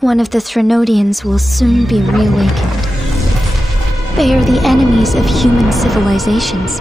one of the Threnodians will soon be reawakened. They are the enemies of human civilizations.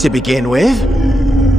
To begin with,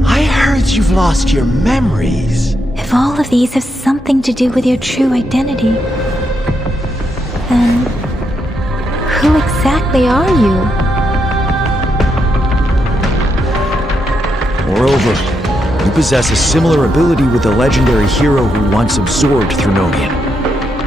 I heard you've lost your memories. If all of these have something to do with your true identity, then who exactly are you? Moreover, you possess a similar ability with the legendary hero who once absorbed Threnodian.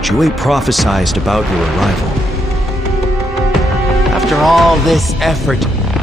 Jue prophesized about your arrival. After all this effort,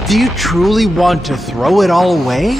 do you truly want to throw it all away?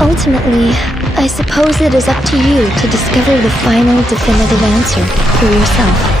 Ultimately, I suppose it is up to you to discover the final definitive answer for yourself.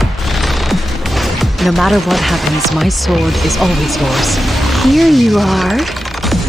No matter what happens, my sword is always yours. Here you are.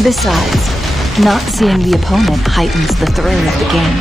Besides, not seeing the opponent heightens the thrill of the game.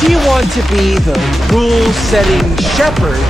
Do you want to be the rule-setting shepherd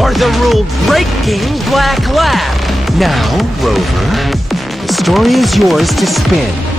or the rule-breaking black lab? Now, Rover, the story is yours to spin.